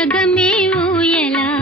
ఊయగమే ఊయలా